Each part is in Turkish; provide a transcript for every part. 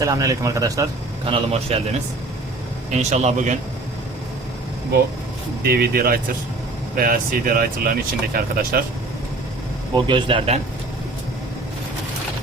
Selamünaleyküm arkadaşlar. Kanalıma hoş geldiniz. İnşallah bugün bu DVD writer veya CD writer'ların içindeki arkadaşlar bu gözlerden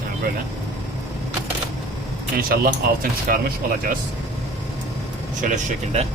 yani böyle İnşallah altın çıkarmış olacağız. Şöyle şu şekilde.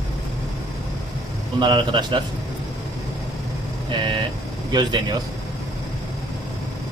Bunlar arkadaşlar eee, göz deniyor.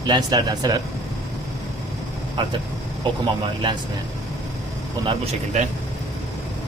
Lenslerden sebep artık okuma mı lens mi bunlar bu şekilde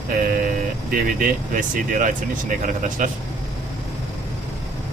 eee, DVD ve CD writer'ın içindeki arkadaşlar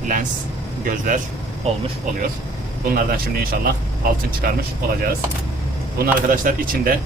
lens gözler olmuş oluyor. Bunlardan şimdi inşallah altın çıkarmış olacağız. Bunlar arkadaşlar içinde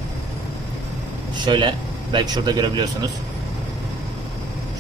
şöyle belki şurada görebiliyorsunuz.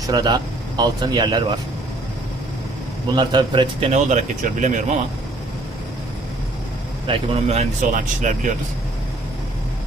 Şurada altın yerler var. Bunlar tabi pratikte ne olarak geçiyor bilemiyorum ama belki bunun mühendisi olan kişiler biliyordur.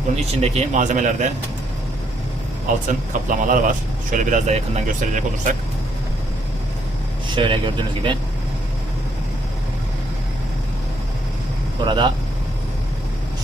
Bunun içindeki malzemelerde altın kaplamalar var. Şöyle biraz daha yakından gösterecek olursak. Şöyle gördüğünüz gibi burada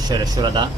şöyle şurada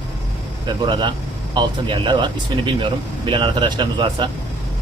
ve burada altın yerler var. İsmini bilmiyorum. Bilen arkadaşlarımız varsa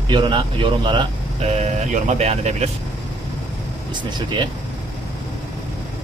yoruna, yorumlara e, yoruma beyan edebilir. İsmi şu diye.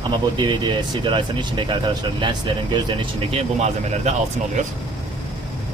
Ama bu DVD, CD writer'ın içindeki arkadaşlar lenslerin, gözlerin içindeki bu malzemelerde altın oluyor.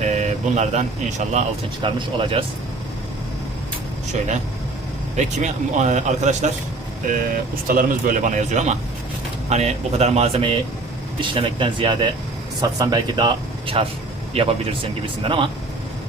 E, bunlardan inşallah altın çıkarmış olacağız. Şöyle. Ve kimi e, arkadaşlar e, ustalarımız böyle bana yazıyor ama hani bu kadar malzemeyi işlemekten ziyade satsan belki daha kar yapabilirsin gibisinden ama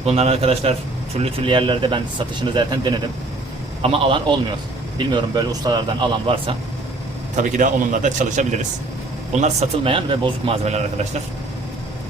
bunlar arkadaşlar türlü türlü yerlerde ben satışını zaten denedim. Ama alan olmuyor. Bilmiyorum böyle ustalardan alan varsa tabii ki de onunla da çalışabiliriz. Bunlar satılmayan ve bozuk malzemeler arkadaşlar.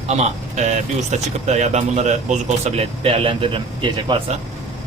Ama e, bir usta çıkıp da ya ben bunları bozuk olsa bile değerlendiririm diyecek varsa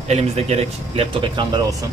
elimizde gerek laptop ekranları olsun,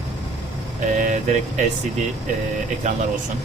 e, direkt LCD e, ekranlar olsun.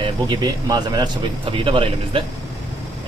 E, bu gibi malzemeler tabii, ki de var elimizde.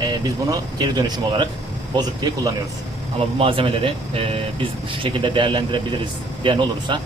E, biz bunu geri dönüşüm olarak bozuk diye kullanıyoruz. Ama bu malzemeleri e, biz şu şekilde değerlendirebiliriz diyen olursa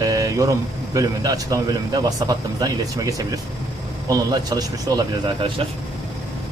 e, yorum bölümünde, açıklama bölümünde WhatsApp hattımızdan iletişime geçebilir. Onunla çalışmış da olabiliriz arkadaşlar.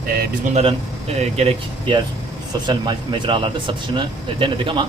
E, biz bunların e, gerek diğer sosyal mecralarda satışını e, denedik ama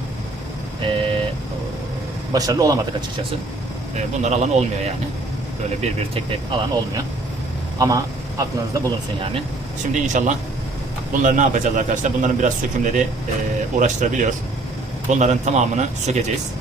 e, başarılı olamadık açıkçası. E, bunlar alan olmuyor yani. Böyle bir bir tek tek alan olmuyor. Ama aklınızda bulunsun yani. Şimdi inşallah bunları ne yapacağız arkadaşlar? Bunların biraz sökümleri e, uğraştırabiliyor. Bunların tamamını sökeceğiz.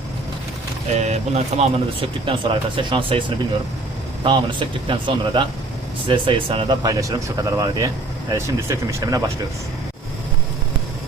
E, bunların tamamını da söktükten sonra arkadaşlar şu an sayısını bilmiyorum. Tamamını söktükten sonra da size sayısını da paylaşırım şu kadar var diye. E, şimdi söküm işlemine başlıyoruz.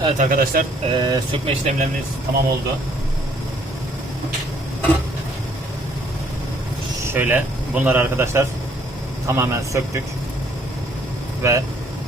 Evet arkadaşlar e, sökme işlemlerimiz tamam oldu. Şöyle bunları arkadaşlar tamamen söktük ve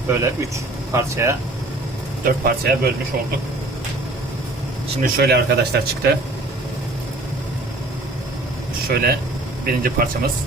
böyle 3 parçaya 4 parçaya bölmüş olduk. Şimdi şöyle arkadaşlar çıktı. Şöyle birinci parçamız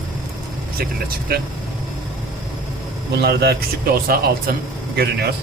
bu şekilde çıktı. Bunlar da küçük de olsa altın görünüyor.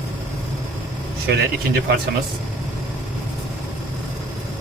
Şöyle ikinci parçamız.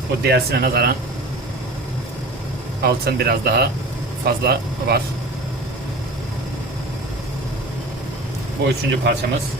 Bu diğersine nazaran altın biraz daha fazla var. Bu üçüncü parçamız.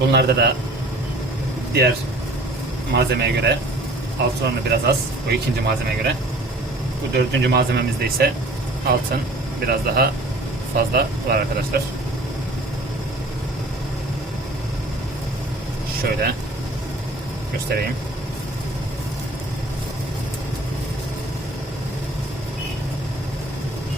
Bunlarda da diğer malzemeye göre altın oranı biraz az. Bu ikinci malzemeye göre. Bu dördüncü malzememizde ise altın biraz daha fazla var arkadaşlar. Şöyle göstereyim.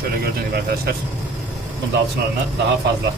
Şöyle gördüğünüz gibi arkadaşlar. Bunda altın oranı daha fazla.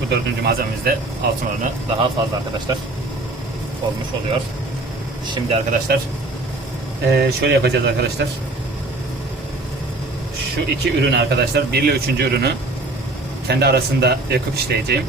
Bu dördüncü malzememizde altın oranı daha fazla arkadaşlar. Olmuş oluyor. Şimdi arkadaşlar eee, şöyle yapacağız arkadaşlar. Şu iki ürün arkadaşlar. Bir ile üçüncü ürünü kendi arasında yakıp işleyeceğim.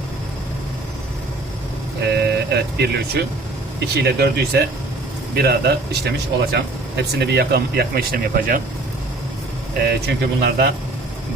Eee, evet 1 ile 3'ü. 2 ile 4'ü ise bir arada işlemiş olacağım. Hepsinde bir yakma, yakma işlemi yapacağım. Eee, çünkü bunlarda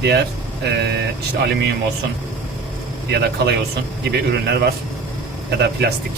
diğer eee, işte alüminyum olsun ya da kalay olsun gibi ürünler var. Ya da plastik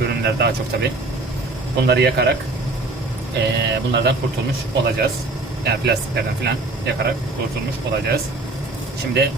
ürünler daha çok tabi. Bunları yakarak eee, bunlardan kurtulmuş olacağız. Yani plastiklerden falan yakarak kurtulmuş olacağız. Şimdi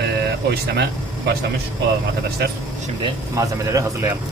e, o işleme başlamış olalım arkadaşlar. Şimdi malzemeleri hazırlayalım.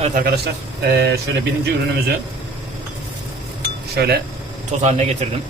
Evet arkadaşlar, e, şöyle birinci ürünümüzü şöyle toz haline getirdim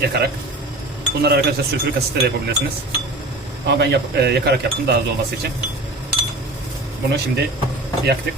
yakarak. Bunları arkadaşlar sülfürik asitle de yapabilirsiniz. Ama ben yap, e, yakarak yaptım daha hızlı olması için. Bunu şimdi yaktık.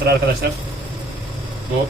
Sıra arkadaşlar bu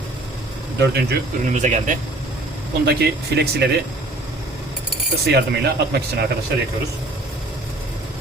dördüncü ürünümüze geldi. Bundaki fleksileri ısı yardımıyla atmak için arkadaşlar yakıyoruz.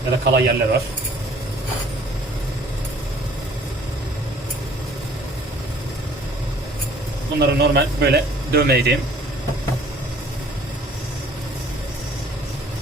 Ya da kalan yerler var. Bunları normal böyle dövmeyeceğim.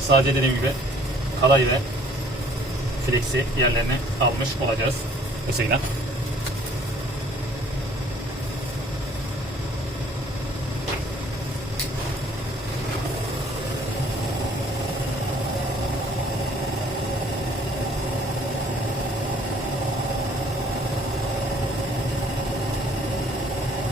Sadece dediğim gibi kalay ve fleksi yerlerini almış olacağız ısıyla.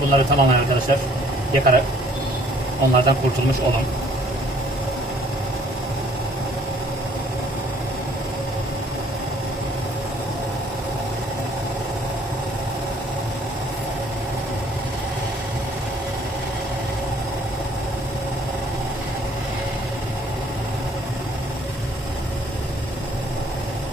Bunları tamamen arkadaşlar yakarak onlardan kurtulmuş olun.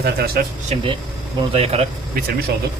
Evet arkadaşlar şimdi bunu da yakarak bitirmiş olduk.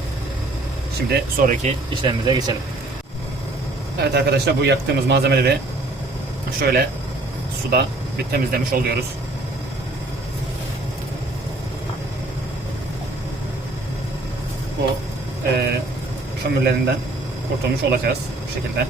Şimdi sonraki işlemimize geçelim. Evet arkadaşlar bu yaktığımız malzemeleri şöyle suda bir temizlemiş oluyoruz. Bu e, kömürlerinden kurtulmuş olacağız bu şekilde.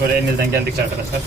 Böyle elinizden geldikçe arkadaşlar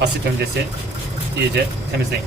asit öncesi iyice temizleyin.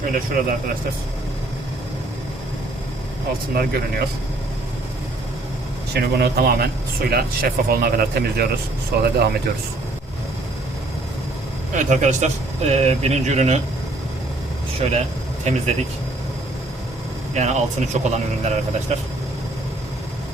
Şöyle şurada arkadaşlar altınlar görünüyor. Şimdi bunu tamamen suyla şeffaf olana kadar temizliyoruz. Sonra devam ediyoruz. Evet arkadaşlar, e, birinci ürünü şöyle temizledik. Yani altını çok olan ürünler arkadaşlar.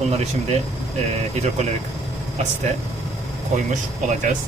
Bunları şimdi e, asite koymuş olacağız.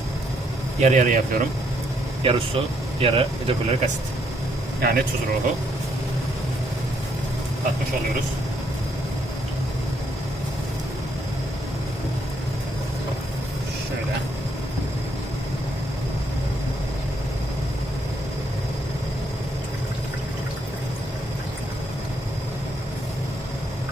Yarı yarı yapıyorum. Yarı su, yarı hidroklorik asit. Yani tuz ruhu. Atmış oluyoruz. Şöyle.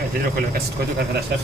Evet hidroklorik asit koyduk arkadaşlar.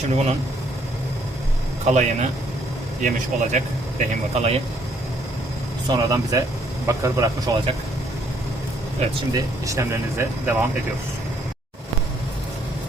Şimdi bunun kalayını yemiş olacak. Rehin ve kalayı. Sonradan bize bakır bırakmış olacak. Evet şimdi işlemlerinize devam ediyoruz.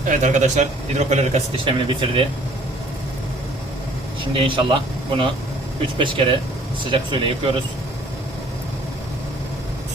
Evet arkadaşlar hidroklorik asit işlemini bitirdi. Şimdi inşallah bunu 3-5 kere sıcak suyla yıkıyoruz.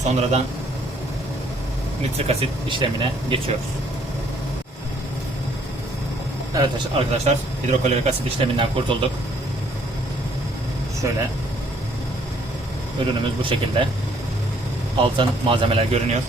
Sonradan nitrik asit işlemine geçiyoruz. Evet arkadaşlar hidroklorik asit işleminden kurtulduk. Şöyle ürünümüz bu şekilde. Altın malzemeler görünüyor.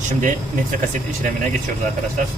Şimdi nitrik asit işlemine geçiyoruz arkadaşlar.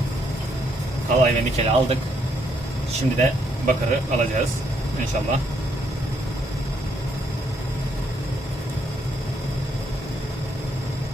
Kalay ve nikeli aldık. Şimdi de bakırı alacağız inşallah.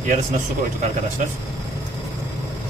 Yarısına su koyduk arkadaşlar.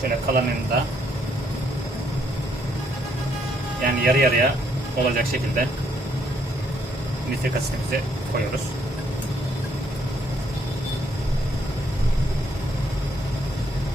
Şöyle kalanını da yani yarı yarıya olacak şekilde nitrik asitimizi koyuyoruz.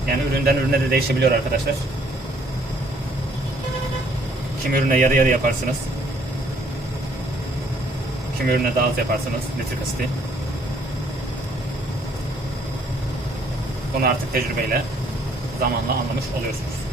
Yani üründen ürüne de değişebiliyor arkadaşlar. Kim ürüne yarı yarı yaparsınız. Kim ürüne daha az yaparsınız nitrik asiti. Bunu artık tecrübeyle zamanla anlamış oluyorsunuz.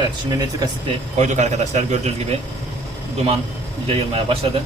Evet şimdi nitrik asiti koyduk arkadaşlar. Gördüğünüz gibi duman yayılmaya başladı.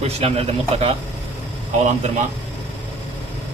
Bu işlemlerde mutlaka havalandırma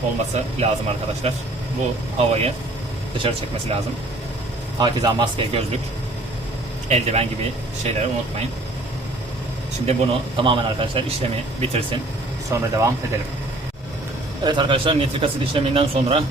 olması lazım arkadaşlar. Bu havayı dışarı çekmesi lazım. Hakeza maske, gözlük, eldiven gibi şeyleri unutmayın. Şimdi bunu tamamen arkadaşlar işlemi bitirsin. Sonra devam edelim. Evet arkadaşlar nitrik asit işleminden sonra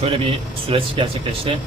şöyle bir süreç gerçekleşti.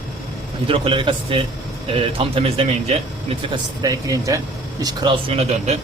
Hidroklorik asiti e, tam temizlemeyince nitrik asiti de ekleyince iş kral suyuna döndü.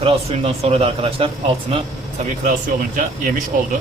Kral suyundan sonra da arkadaşlar altını tabii kral suyu olunca yemiş oldu.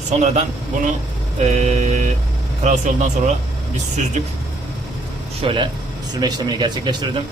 Sonradan bunu e, kral suyu sonra biz süzdük. Şöyle süzme işlemini gerçekleştirdim.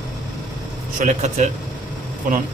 Şöyle katı bunun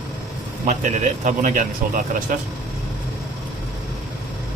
maddeleri tabi buna gelmiş oldu arkadaşlar.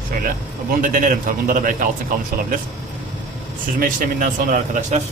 Şöyle. Bunu da denerim tabi. Bunda da belki altın kalmış olabilir. Süzme işleminden sonra arkadaşlar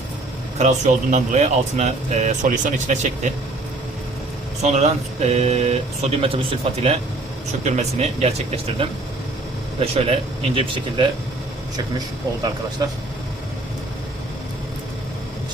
kral suyu olduğundan dolayı altına e, solüsyon içine çekti. Sonradan e, sodyum metabüsülfat ile çöktürmesini gerçekleştirdim. Ve şöyle ince bir şekilde çökmüş oldu arkadaşlar.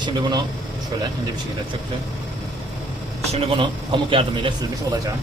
Şimdi bunu şöyle ince bir şekilde çöktü. Şimdi bunu pamuk yardımıyla süzmüş olacağım.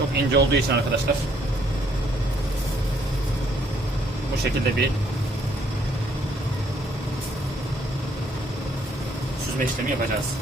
Çok ince olduğu için arkadaşlar bu şekilde bir süzme işlemi yapacağız.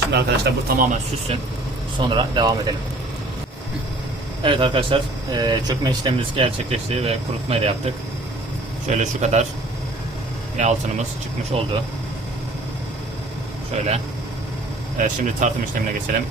Şimdi arkadaşlar bu tamamen süssün. Sonra devam edelim. Evet arkadaşlar eee, çökme işlemimiz gerçekleşti ve kurutmayı da yaptık. Şöyle şu kadar bir altınımız çıkmış oldu. Şöyle. Şimdi tartım işlemine geçelim.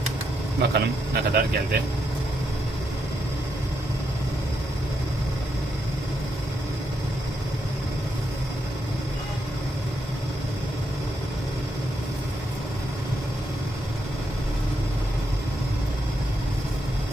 Bakalım ne kadar geldi.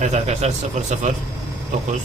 Evet arkadaşlar 009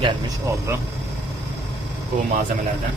gelmiş oldu. Bu malzemelerden.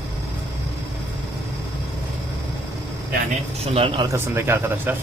Yani şunların arkasındaki arkadaşlar.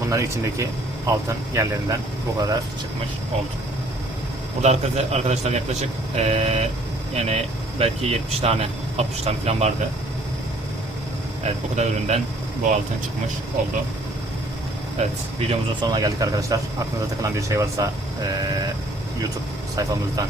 Bunların içindeki altın yerlerinden bu kadar çıkmış oldu. Burada arkada- arkadaşlar yaklaşık eee, yani belki 70 tane 60 tane falan vardı. Evet bu kadar üründen bu altın çıkmış oldu. Evet, videomuzun sonuna geldik arkadaşlar. Aklınıza takılan bir şey varsa eee, YouTube sayfamızdan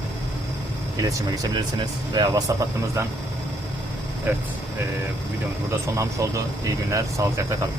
iletişime geçebilirsiniz veya WhatsApp hattımızdan. Evet, eee videomuz burada sonlanmış oldu. İyi günler, sağlıcakla kalın.